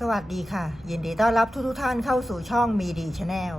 สวัสดีค่ะ ยินดีต้อนรับทุกทุกท่านเข้าสู่ช่องมีดีชาแนล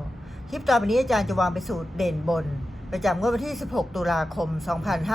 คลิปต่อไปนี้อาจารย์จะวางเป็นสูตรเด่นบน ประจำงวดวันที่ 16 ตุลาคม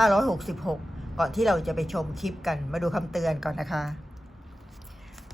2566 ก่อนที่เราจะไปชมคลิปกันมาดูคำเตือนก่อนนะคะ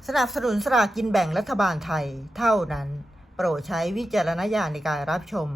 สนับสนุนสลากกินแบ่งรัฐบาลไทยเท่านั้น โปรดใช้วิจารณญาณในการรับชม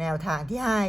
แนวทางที่ให้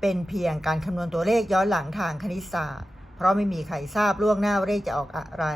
เป็นเพียงการคำนวณตัวเลขย้อนหลังทางคณิตศาสตร์ เพราะไม่มีใครทราบล่วงหน้าว่าเลขจะออกอะไร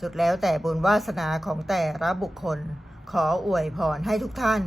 สุดแล้วแต่บุญวาสนาของแต่ละบุคคล ขออวยพรให้ทุกท่าน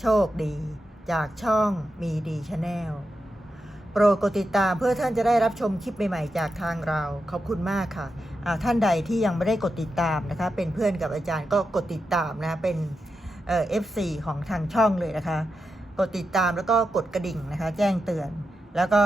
โชคดี จากช่องมีดีชาแนลโปรดกดติดตามเพื่อท่านจะได้รับชมคลิปใหม่ๆ จากทางเรา ขอบคุณมากค่ะท่านใดที่ยังไม่ได้กดติดตามนะคะ เป็นเพื่อนกับอาจารย์ก็กดติดตามนะเป็นเอฟซีของทางช่องเลยนะคะ กดติดตามแล้วก็กดกระดิ่งนะคะ แจ้งเตือนแล้วก็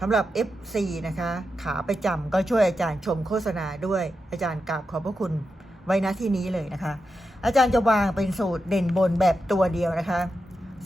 สำหรับ FC นะคะ ขาประจำก็ช่วยอาจารย์ชมโฆษณาด้วย อาจารย์กราบขอบพระคุณไว้ณที่นี้เลยนะคะ อาจารย์จะวางเป็นสูตรเด่นบนแบบตัวเดียวนะคะ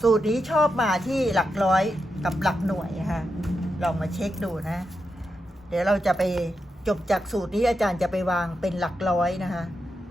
สูตรนี้ชอบมาที่หลักร้อยกับหลักหน่วยนะคะลองมาเช็คดูนะ เดี๋ยวเราจะไปจบจากสูตรนี้อาจารย์จะไปวางเป็นหลักร้อยนะคะ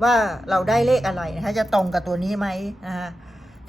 ว่าเราได้เลขอะไรนะคะ จะตรงกับตัวนี้ไหมนะคะ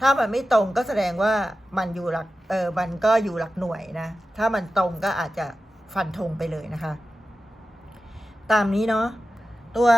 ถ้ามันไม่ตรงก็แสดงว่ามันอยู่หลักเออมันก็อยู่หลักหน่วยนะ ถ้ามันตรงก็อาจจะฟันธงไปเลยนะคะ ตามนี้เนาะตัว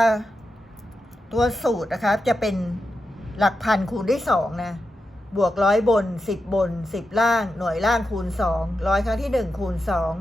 ตัวสูตรนะคะจะเป็นหลักพันคูณด้วยสองนะบวกร้อยบนสิบบนสิบล่าง หน่วยล่างคูณสองร้อยครั้งที่หนึ่งคูณสอง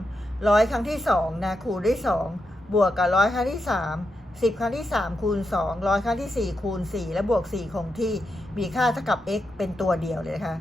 ร้อยครั้งที่สองนะคูณด้วยสองบวกกับร้อยครั้งที่สาม สิบครั้งที่สามคูณสองร้อยครั้งที่สี่คูณสี่และบวกสี่คงที่มีค่าเท่ากับ x เป็นตัวเดียวเลยนะคะ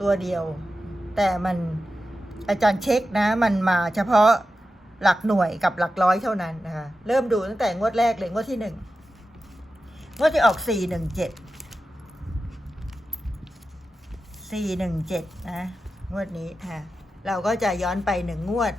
ตัวเดียว แต่มันอาจารย์เช็คนะ มันมาเฉพาะหลักหน่วยกับหลักร้อยเท่านั้นนะคะ เริ่มดูตั้งแต่งวดแรกเลยงวดที่หนึ่งงวดที่ออกสี่หนึ่งเจ็ดสี่หนึ่งเจ็ดนะ งวดนี้ค่ะ เราก็จะย้อนไปหนึ่งงวด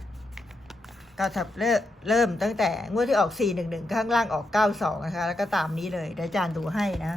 ก็ทับเริ่มเริ่มตั้งแต่งวดที่ออกสี่หนึ่งหนึ่งข้างล่างออกเก้าสองนะคะ แล้วก็ตามนี้เลยเดี๋ยวอาจารย์ดูให้นะ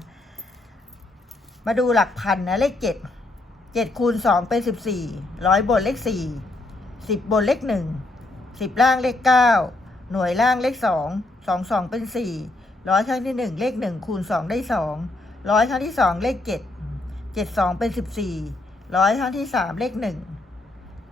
มาดูหลักพันนะ เลขเจ็ดเจ็ดคูณสองเป็นสิบสี่ร้อยบนเลขสี่สิบนเลขหนึ่งสิบล่างเลขเก้าหน่วยล่างเลขสองสองสองเป็นสี่ร้อยครั้งที่หนึ่งเลขหนึ่งคูณสองได้สองร้อยครั้งที่สองเลขเจ็ดเป็นสิบสี่ร้อยครั้งที่สามเลขหนึ่ง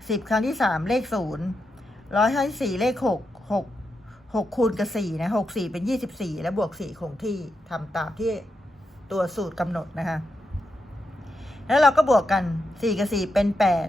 สิบครั้งที่สามเลขศูนย์ ร้อยครั้งที่สี่เลขหกหกหกคูณกับสี่นะหกสี่เป็นยี่สิบสี่แล้วบวกสี่คงที่ทำตามที่ตัวสูตรกำหนดนะคะ แล้วเราก็บวกกันสี่กับสี่เป็นแปด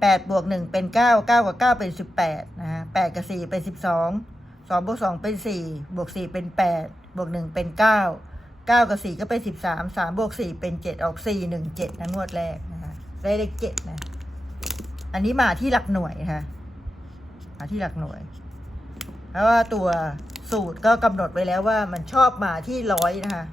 แปดบวกหนึ่งเป็นเก้าเก้ากับเก้าเป็นสิบแปดนะฮะแปดกับสี่เป็นสิบสองสองบวกสองเป็นสี่บวกสี่เป็นแปดบวกหนึ่งเป็นเก้าเก้ากับสี่ก็เป็นสิบสามสามบวกสี่เป็นเจ็ดออกสี่หนึ่งเจ็ดนะงวดแรกนะคะได้เลขเจ็ดนะ อันนี้มาที่หลักหน่วยนะคะ ที่หลักหน่วย เพราะว่าตัวสูตรก็กำหนดไว้แล้วว่ามันชอบมาที่ร้อยนะคะ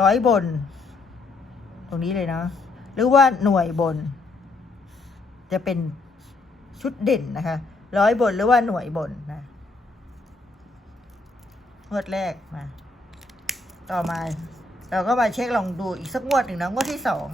ร้อยบน ตรงนี้เลยเนาะหรือว่าหน่วยบน จะเป็นชุดเด่นนะคะร้อยบนหรือว่าหน่วยบนนะงวดแรกมา ต่อมา เราก็มาเช็คลองดูอีกสักงวดหนึ่งนะงวดที่สอง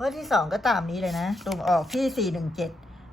งวดที่สองก็ตามนี้เลยนะตรงออกที่สี่หนึ่งเจ็ด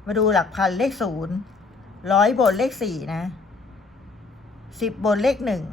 มาดูหลักพันเลขศูนย์ร้อยบนเลขสี่นะสิบบนเลขหนึ่ง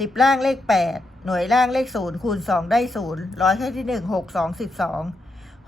สิบล่างเลขแปดหน่วยล่างเลขศูนย์คูณสองได้ศูนย์ร้อยครั้ที่หนึ่งหกสองสิบสอง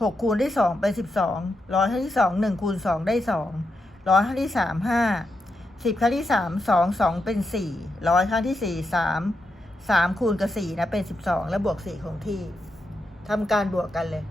หกคูณได้สองเป็นสิบสองร้อยครั้ที่สองหนึ่งคูณสองได้สองร้อยครั้งที่สามห้าสิบครั้งที่สามสองสองเป็นสี่ร้อยครั้งที่สี่สามสามคูณกับสี่นะเป็นสิบสองแล้วบวกสี่คงที่ทำการบวกกันเลย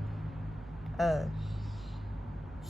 เออ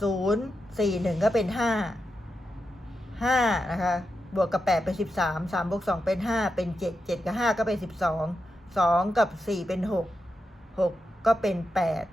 ศูนย์สี่หนึ่งก็เป็นห้าห้านะคะ บวกกับแปดเป็นสิบสามสามบวกสองเป็นห้าเป็นเจ็ดเจ็ดกับห้าก็เป็นสิบสองสองกับสี่เป็นหกหกก็เป็นแปด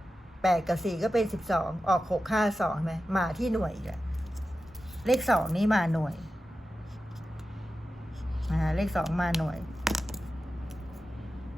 แปดกับสี่ก็เป็นสิบสองออกหกห้าสองไหมมาที่หน่วยอีกอะเลขสองนี่มาหน่วยนะคะเลขสองมาหน่วย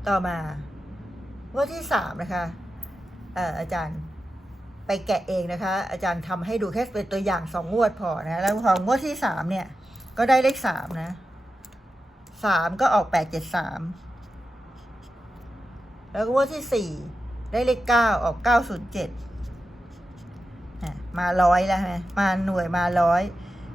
ต่อมางวดที่สามนะคะ เอ่ออาจารย์ แกะเองนะคะ อาจารย์ทำให้ดูแค่เป็นตัวอย่างสองงวดพอนะแล้วพองวดที่สามเนี่ย ก็ได้เลขสามนะสามก็ออกแปดเจ็ดสามแล้วงวดที่สี่ได้เลขเก้าออกเก้าศูนย์เจ็ดมาร้อยแล้วฮะมาหน่วยมาร้อย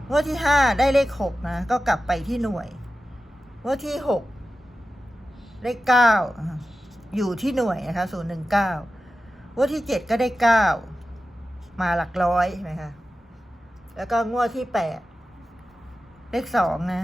งวดที่ห้าได้เลขหกนะ ก็กลับไปที่หน่วยงวดที่หกได้เก้าอยู่ที่หน่วยนะคะศูนย์หนึ่งเก้างวดที่เจ็ดก็ได้เก้า มาหลักร้อยใช่ไหมคะแล้วก็งวดที่แปดเลขสองนะ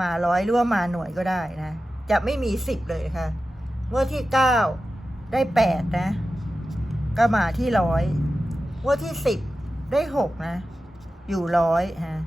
มาร้อยหรือว่ามาหน่วยก็ได้นะ จะไม่มีสิบเลยนะคะงวดที่เก้าได้แปดนะ ก็มาที่ร้อยงวดที่สิบได้หกนะ อยู่ร้อยฮะ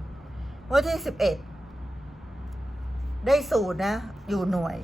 งวดที่สิบเอ็ดได้ศูนย์นะ อยู่หน่วย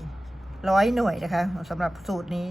ร้อยหน่วยนะคะสำหรับสูตรนี้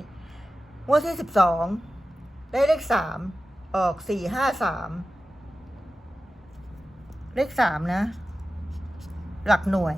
งวดที่สิบสองได้เลขสาม ออกสี่ห้าสามเลขสามนะ หลักหน่วย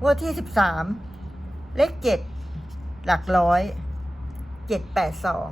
งวดที่สิบสามเลขเจ็ดหลักร้อยเจ็ดแปดสอง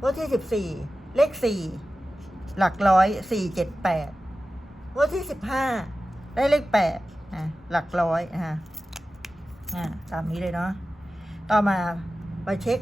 งวดที่สิบสี่เลขสี่หลักร้อยสี่เจ็ดแปดงวดที่สิบห้าได้เลขแปดนะหลักร้อยนะคะตามนี้เลยเนาะต่อมามาเช็ค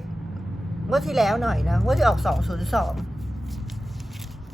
งวดที่แล้วหน่อยนะงวดที่ออกสองศูนย์สอง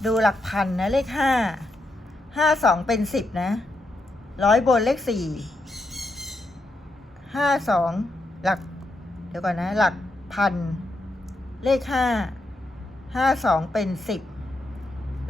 ดูหลักพันนะเลขห้าห้าสองเป็นสิบนะร้อยบนเลขสี่ห้าสองหลัก เดี๋ยวก่อนนะ หลักพัน เลขห้าห้าสองเป็นสิบ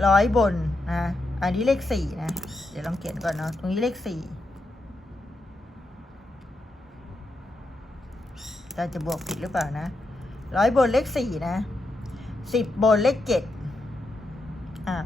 ร้อยบนนะอันนี้เลขสี่นะ เดี๋ยวลองเขียนก่อนเนาะตรงนี้เลขสี่เราจะบวกผิดหรือเปล่านะร้อยบนเลขสี่นะสิบบนเลขเจ็ด อ่า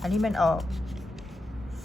อันนี้มันออก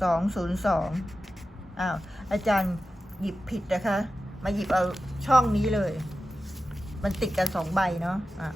สองศูนย์สองอ้าวอาจารย์หยิบผิดนะคะ มาหยิบเอาช่องนี้เลย มันติดกันสองใบเนาะอะ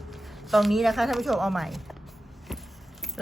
ตรงนี้นะคะท่านผู้ชมเอาใหม่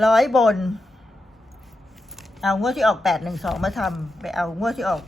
ร้อยบน เอางวดที่ออกแปดหนึ่งสองมาทำไปเอางวดที่ออก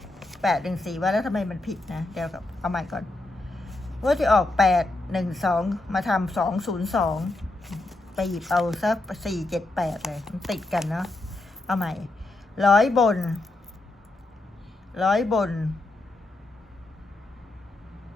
แปดหนึ่งสี่ว่าแล้วทำไมมันผิดนะเดี๋ยวกับเอาใหม่ก่อนงวดที่ออกแปดหนึ่งสองมาทำสองศูนย์สอง ไปหยิบเอาสักสี่เจ็ดแปดเลยมันติดกันเนาะเอาใหม่ร้อยบน ร้อยบน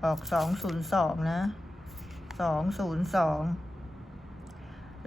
ออกสองศูนย์สองนะสองศูนย์สอง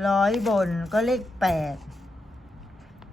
ร้อยบนก็เลขแปด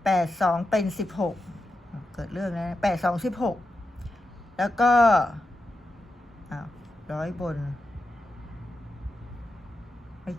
แปดสองเป็นสิบหกเกิดเรื่องนะแปดสองสิบหกแล้วก็อ้าวร้อยบนเอ้ย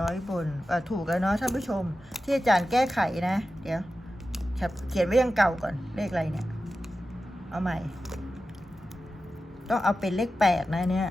ร้อยบนถูกแล้วเนาะท่านผู้ชม ที่อาจารย์แก้ไขนะ เดี๋ยวเขียนไว้ยังเก่าก่อนเลขอะไรเนี่ย เอาใหม่ ต้องเอาเป็นเลขแปดนะเนี่ย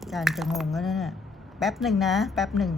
อาจารย์จะงงแล้วเนี่ยแป๊บหนึ่งนะ แป๊บหนึ่ง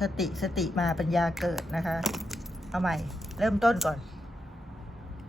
สติสติมาปัญญาเกิดนะคะ เอาใหม่ เริ่มต้นก่อน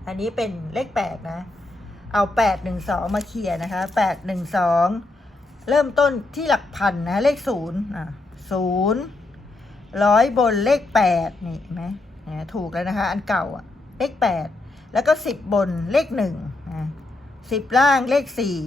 อันนี้เป็นเลขแปดนะ เอาแปดหนึ่งสองมาเคลียร์นะคะแปดหนึ่งสอง เริ่มต้นที่หลักพันนะเลขศูนย์อะศูนย์ร้อยบนเลขแปดนี่ไหมถูกแล้วนะคะ อันเก่าอะ เลขแปดแล้วก็สิบบนเลขหนึ่งนะสิบล่างเลขสี่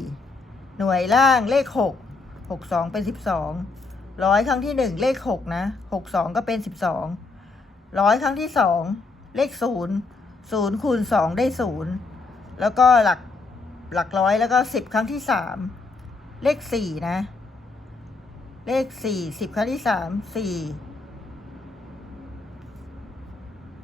หน่วยล่างเลขหกหกสองเป็นสิบสองร้อยครั้งที่หนึ่งเลขหกนะหกสองก็เป็นสิบสองร้อยครั้งที่สองเลขศูนย์ศูนย์คูณสองได้ศูนย์แล้วก็หลักหลักร้อยแล้วก็สิบครั้งที่สาม เลขสี่นะ เลขสี่สิบครั้งที่สามสี่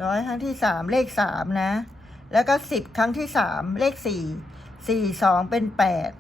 ร้อยครั้งที่สามเลขสามนะ แล้วก็สิบครั้งที่สามเลขสี่สี่สองเป็นแปด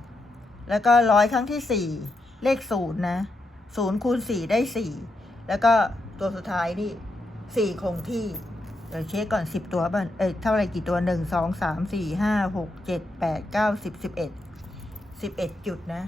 แล้วก็ร้อยครั้งที่สี่เลขศูนย์นะศูนย์คูณสี่ได้สี่แล้วก็ตัวสุดท้ายนี่สี่คงที่เดี๋ยวเช็คก่อนสิบตัวบ้างเอ้ยเท่าไรกี่ตัวหนึ่งสองสามสี่ห้าหกเจ็ดแปดเก้าสิบสิบเอ็ดสิบเอ็ดจุดนะ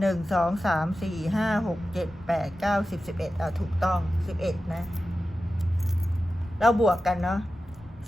หนึ่งสองสามสี่ห้าหกเจ็ดแปดเก้าสิบสิบเอ็ดอะถูกต้องสิบเอ็ดนะ เราบวกกันเนาะ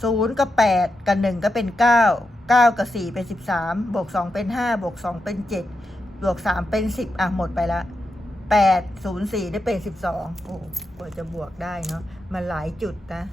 ศูนย์กับแปดกับหนึ่งก็เป็นเก้าเก้ากับสี่เป็นสิบสามบวกสองเป็นห้าบวกสองเป็นเจ็ดบวกสามเป็นสิบอะหมดไปละแปดศูนย์สี่ได้เป็นสิบสองโอ้กว่าจะบวกได้เนาะมันหลายจุดนะ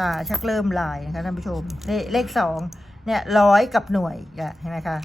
ตาชักเริ่มลายนะคะท่านผู้ชม เลขเลขสองเนี่ยร้อยกับหน่วยอะเห็นไหมคะ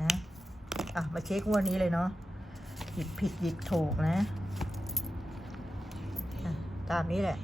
นะ อะ มาเช็คงวดนี้เลยเนาะหยิบผิดหยิบถูกนะะตามนี้แหละ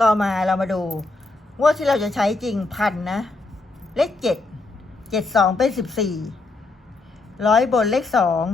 ต่อมาเรามาดูงวดที่เราจะใช้จริงพันนะ เลขเจ็ดเจ็ดสองเป็นสิบสี่ร้อยบนเลขสอง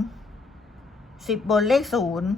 สิบบนเลขศูนย์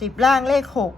สิบล่างเลขหก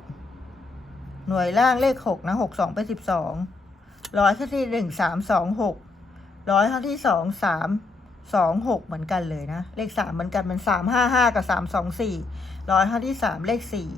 หน่วยล่างเลขหกนะหกสองเป็นสิบสองร้อยครั้งที่หนึ่งสามสองหกร้อยครั้งที่สองสาม สองหกเหมือนกันเลยนะ เลขสามเหมือนกันมันสามห้าห้ากับสามสองสี่ร้อยครั้งที่สามเลขสี่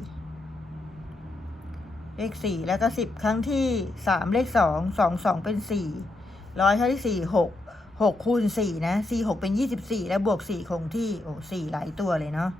เลขสี่แล้วก็สิบครั้งที่สามเลขสองสองสองเป็นสี่ร้อยครั้งที่สี่หกหกคูณสี่นะสี่หกเป็นยี่สิบสี่แล้วบวกสี่คงที่โอ้สี่หลายตัวเลยเนาะ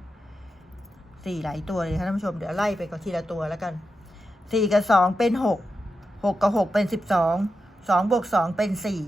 สี่หลายตัวเลยค่ะท่านผู้ชมเดี๋ยวไล่ไปก่อนทีละตัวแล้วกันสี่กับสองเป็นหกหกกับหกเป็นสิบสองสองบวกสองเป็นสี่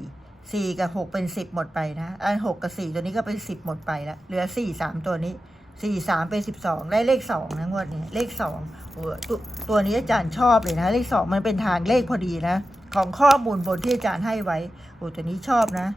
สี่กับหกเป็นสิบหมดไปนะอันหกกับสี่ตัวนี้ก็เป็นสิบหมดไปแล้วเหลือสี่สามตัวนี้สี่สามเป็นสิบสองได้เลขสองนะงวดนี้เลขสองโอ้ตัวตัวนี้อาจารย์ชอบเลยนะ เลขสองมันเป็นทางเลขพอดีนะ ของข้อมูลบนที่อาจารย์ให้ไว้โอ้ตัวนี้ชอบนะ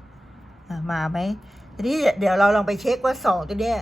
มาไหมทีนี้เดี๋ยวเราลองไปเช็คว่าสองตัวเนี้ย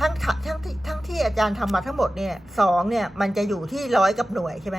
ทั้งทั้งทั้งที่ทั้งที่อาจารย์ทำมาทั้งหมดเนี่ยสองเนี่ยมันจะอยู่ที่ร้อยกับหน่วยใช่ไหม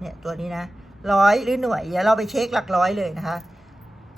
เนี่ยตัวนี้นะร้อยหรือหน่วยเดี๋ยวเราไปเช็คหลักร้อยเลยนะคะ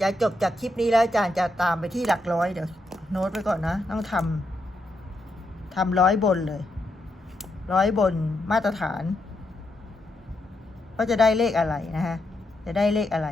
จะจบจากคลิปนี้แล้วอาจารย์จะตามไปที่หลักร้อยเดี๋ยวโน้ตไว้ก่อนนะ ต้องทำทำร้อยบนเลย ร้อยบนมาตรฐานว่าจะได้เลขอะไรนะคะจะได้เลขอะไร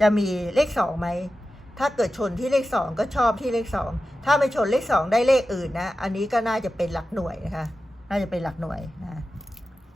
จะมีเลขสองไหมถ้าเกิดชนที่เลขสองก็ชอบที่เลขสองถ้าไม่ชนเลขสองได้เลขอื่นนะ อันนี้ก็น่าจะเป็นหลักหน่วยนะคะ น่าจะเป็นหลักหน่วยนะ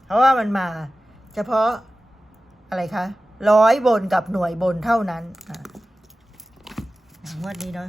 เพราะว่ามันมา เฉพาะอะไรคะร้อยบนกับหน่วยบนเท่านั้นอะ งวดนี้เนาะ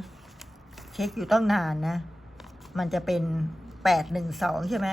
เช็คอยู่ต้องนานนะ มันจะเป็นแปดหนึ่งสองใช่ไหม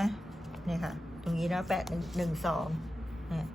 เนี่ยค่ะ ตรงนี้นะแปดหนึ่งหนึ่งสองเนี่ย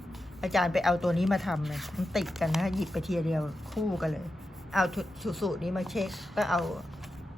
อาจารย์ไปเอาตัวนี้มาทำเลยมันติดกันนะหยิบไปทีเดียวคู่กันเลย เอาสูตรนี้มาเช็ค ก็เอา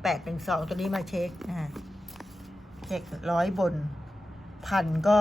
แปดหนึ่งสองตัวนี้มาเช็คนะฮะเช็คร้อยบน พันก็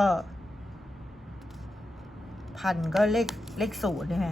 พันก็เลขเลขศูนย์ใช่ไหม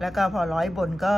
แล้วก็พอร้อยบนก็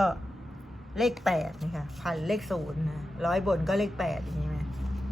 เลขแปดนี่ค่ะพันเลขศูนย์นะร้อยบนก็เลขแปดอย่างนี้ไหม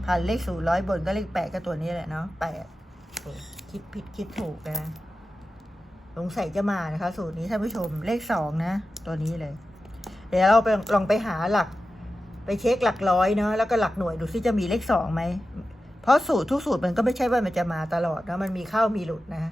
พันเลขศูนย์ร้อยบนก็เลขแปดก็ตัวนี้แหละเนาะแปดคิดผิดคิดถูกนะสงสัยจะมานะคะ สูตรนี้ท่านผู้ชมเลขสองนะ ตัวนี้เลย เดี๋ยวเราไปลองไปหาหลัก ไปเช็คหลักร้อยเนาะแล้วก็หลักหน่วยดูซิจะมีเลขสองไหมเพราะสูตรทุกสูตรมันก็ไม่ใช่ว่ามันจะมาตลอดนะมันมีเข้ามีหลุดนะ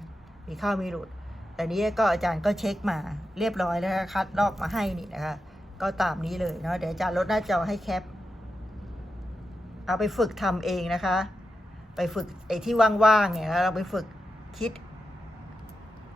มีเข้ามีหลุด แต่นี้ก็อาจารย์ก็เช็คมาเรียบร้อยแล้วคัดลอกมาให้นี่นะคะ ก็ตามนี้เลยเนาะเดี๋ยวอาจารย์ลดหน้าจอให้แคป เอาไปฝึกทำเองนะคะ ไปฝึกไอ้ที่ว่างๆเนี่ยแล้วเราไปฝึกคิด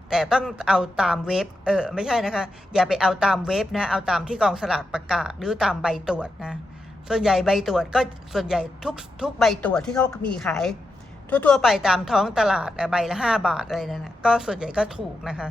แต่ต้องเอาตามเว็บ เออ ไม่ใช่นะคะ อย่าไปเอาตามเว็บนะ เอาตามที่กองสลากประกาศหรือตามใบตรวจนะ ส่วนใหญ่ใบตรวจก็ส่วนใหญ่ทุกทุกใบตรวจที่เขามีขายทั่วๆไปตามท้องตลาดใบละห้าบาทอะไรนั่นนะก็ส่วนใหญ่ก็ถูกนะคะ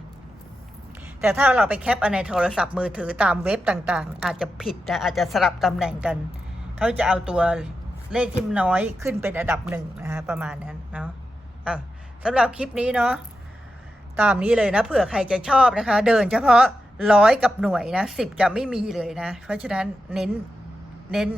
แต่ถ้าเราไปแคปในโทรศัพท์มือถือตามเว็บต่างๆ อาจจะผิดนะอาจจะสลับตำแหน่งกัน เขาจะเอาตัวเลขที่น้อยขึ้นเป็นอันดับหนึ่งนะคะประมาณนั้นเนาะะสำหรับคลิปนี้เนาะตามนี้เลยนะเผื่อใครจะชอบนะคะ เดินเฉพาะร้อยกับหน่วยนะสิบจะไม่มีเลยนะ เพราะฉะนั้นเน้นเน้น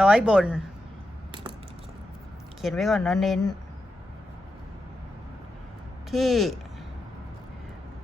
ร้อยบน เขียนไว้ก่อนนะเน้น ที่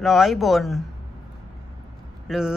ร้อยบน หรือ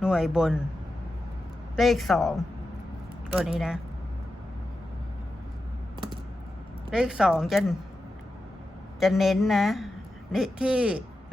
หน่วยบน เลขสองตัวนี้นะ เลขสองจะจะเน้นนะนี่ที่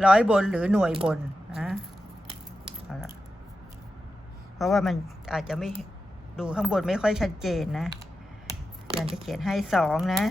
ร้อยบนหรือหน่วยบนนะเอาละเพราะว่ามันอาจจะไม่ดูข้างบนไม่ค่อยชัดเจนนะอาจารย์จะเขียนให้สองนะ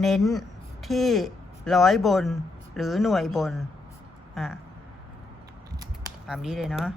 เน้นที่ ร้อยบน หรือหน่วยบน อะตามนี้เลยเนาะ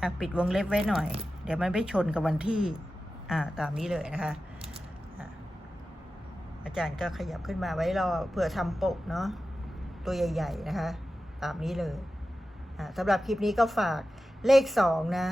อะปิดวงเล็บไว้หน่อย เดี๋ยวมันไปชนกับวันที่ อ่า ตามนี้เลยนะคะอาจารย์ก็ขยับขึ้นมาไว้รอเผื่อทำปกเนาะตัวใหญ่ ๆ นะคะ ตามนี้เลยอ่าสำหรับคลิปนี้ก็ฝากเลขสองนะ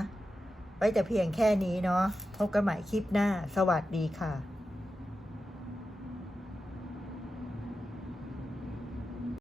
ไว้แต่เพียงแค่นี้เนาะพบกันใหม่คลิปหน้า สวัสดีค่ะ